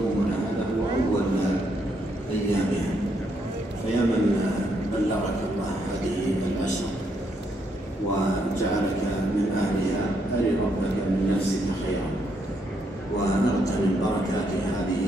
يومنا هذا هو أول أيامها فيا من بلغك الله هذه العشر وجعلك من أهلها. أر ربك من نفسك خيرا. واغتنم بركات هذه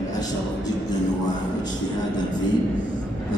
العشر جدا واجتهادا في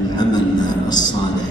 العمل الصالح.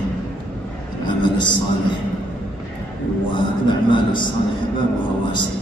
العمل الصالح. والأعمال الصالحة بابها واسع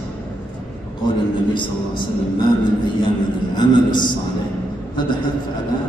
قول النبي صلى الله عليه وسلم ما من أيام العمل الصالح. هذا حث على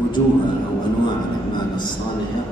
وجوه أو أنواع الأعمال الصالحة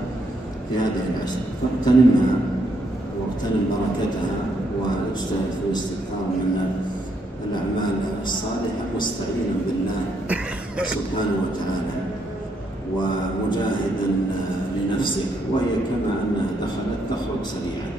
في هذه العشر. فاغتنمها واغتنم بركتها واجتهد في الاستكثار من الأعمال الصالحة مستعينا بالله سبحانه وتعالى ومجاهدا لنفسك وهي كما أنها دخلت تخرج سريعا.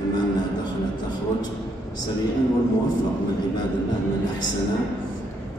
كما أنها دخلت تخرج سريعا والموفق من عباد الله من أحسن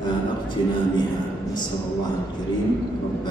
اغتنامها نسأل الله الكريم رب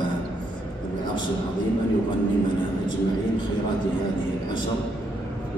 العرش العظيم أن يغنمنا أجمعين خيرات هذه العشر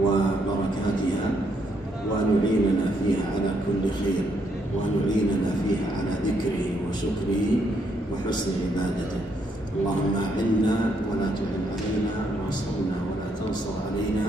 وبركاتها وأن يعيننا فيها على كل خير وأن يعيننا فيها على ذكره وشكره وحسن عبادته. اللهم أعنا ولا تعن علينا وانصرنا ولا تنصر علينا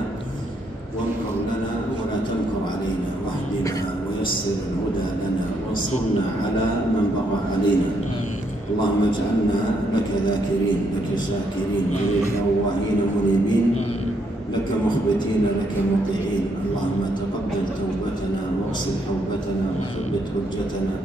وامكر لنا ولا وانصرنا على من بغى علينا. اللهم اجعلنا لك ذاكرين لك شاكرين لك أواهين منيبين لك مخبتين لك مطيعين. اللهم تقبل توبتنا واغسل حوبتنا وثبت حجتنا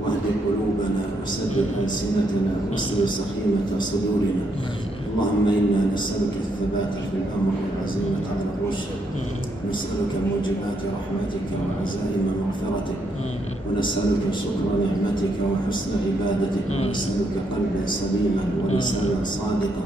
واهد قلوبنا وسدد ألسنتنا واصل سخيمة صدورنا. اللهم إنا نسألك الثبات في الأمر والعزيمة على الرشد. نسألك موجبات رحمتك وعزائم مغفرتك. ونسألك شكر نعمتك وحسن عبادتك. ونسألك قلبا سليما ولسانا صادقا.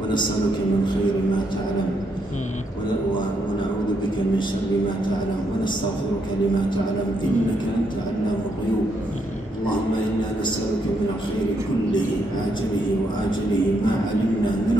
ونسألك من خير ما تعلم. ونعوذ بك من شر ما تعلم. ونستغفرك لما تعلم. إنك أنت علام الغيوب. اللهم إنا نسألك من الخير كله عاجله وآجله ما علمنا منه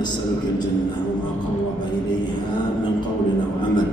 نسألك الجنة وما قرب إليها من قول أو عمل.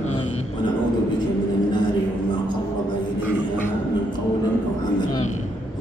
ونعوذ بك من النار وما قرب إليها من قول أو عمل.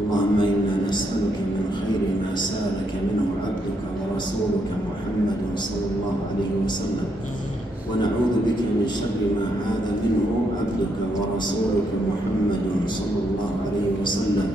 اللهم إنا نسألك من خير ما سألك منه عبدك ورسولك محمد صلى الله عليه وسلم. ونعوذ بك من شر ما عاد منه عبدك ورسولك محمد صلى الله عليه وسلم.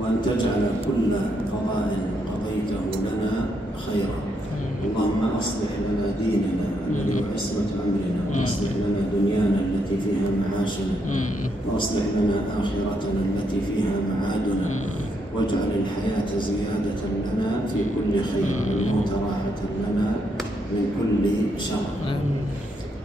وأن تجعل كل قضاء قضيته لنا خيرا. اللهم أصلح لنا ديننا الذي هو عصمة أمرنا وأصلح لنا دنيانا التي فيها معاشنا وأصلح لنا آخرتنا التي فيها معادنا واجعل الحياة زيادة لنا في كل خير والموت راحة لنا من كل شر.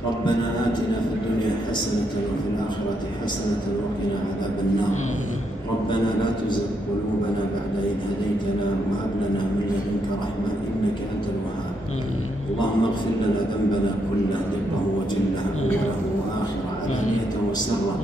ربنا آتنا في الدنيا حسنة وفي الآخرة حسنة وقنا عذاب النار. ربنا لا تزغ قلوبنا كله دقه وجله أوله وآخرة علانية وسرا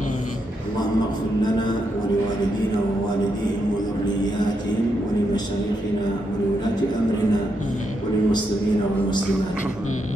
اللهم اغفر لنا ولوالدينا ووالديهم وذرياتهم ولمشايخنا ولولاة أمرنا وللمسلمين والمسلمات.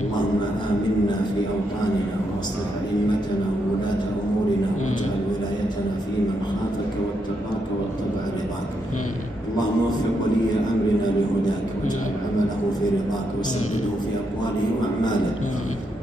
اللهم آمنا في أوطاننا وأصلح أئمتنا وولاة أمورنا واجعل ولايتنا في من خافك واتقاك واتبع رضاك. اللهم وفق ولي أمرنا لهداك واجعل عمله في رضاك وسدده في أقواله وأعماله.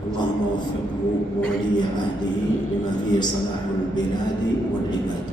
اللهم وفقه وولي عهده لما فيه صلاح البلاد والعباد.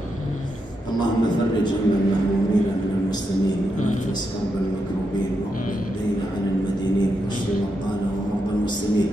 اللهم فرج هم المهمومين من المسلمين ونفس كرب المكروبين واقض الدين عن المدينين واشف مرضانا ومرضى المسلمين.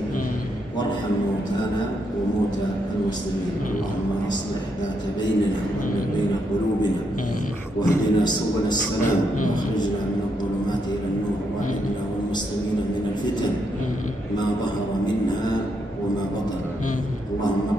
وارحم موتانا وموتى المسلمين. اللهم أصلح ذات بيننا والف بين قلوبنا. واهدنا سبل السلام واخرجنا من الظلمات إلى النور.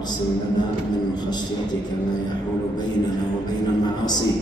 اللهم اقسم لنا من خشيتك ما يحول بيننا وبين المعاصي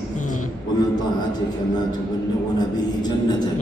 ومن طاعتك ما تبلغنا به جنتك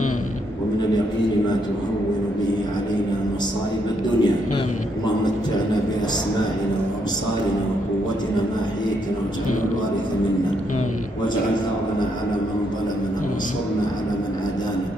ومن اليقين ما تهون به علينا مصائب الدنيا. اللهم متعنا بأسماعنا وأبصارنا وقوتنا ما أحييتنا واجعل الوارث منا. واجعل ثأرنا على من ظلمنا وانصرنا على من عادانا.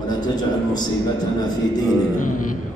ولا تجعل مصيبتنا في ديننا.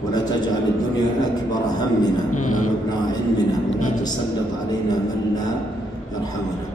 ولا تجعل الدنيا أكبر همنا. ولا مبلغ يرحمنا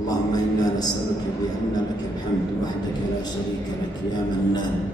اللهم إنا نسألك بأن لك الحمد وحدك لا شريك لك. يا منان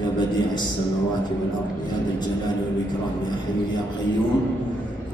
يا بديع السماوات والأرض يا ذا الجلال والإكرام يا حي يا قيوم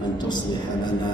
أن تصلح لنا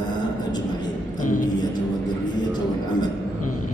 أجمعين النية والذرية والعمل.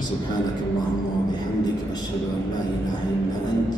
سبحانك اللهم وبحمدك أشهد أن لا إله إلا أنت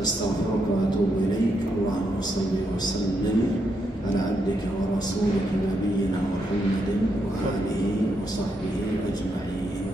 أستغفرك وأتوب إليك. اللهم صل وسلم على عبدك ورسولك نبينا محمد وآله وصحبه أجمعين.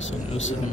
صلى الله وسلم.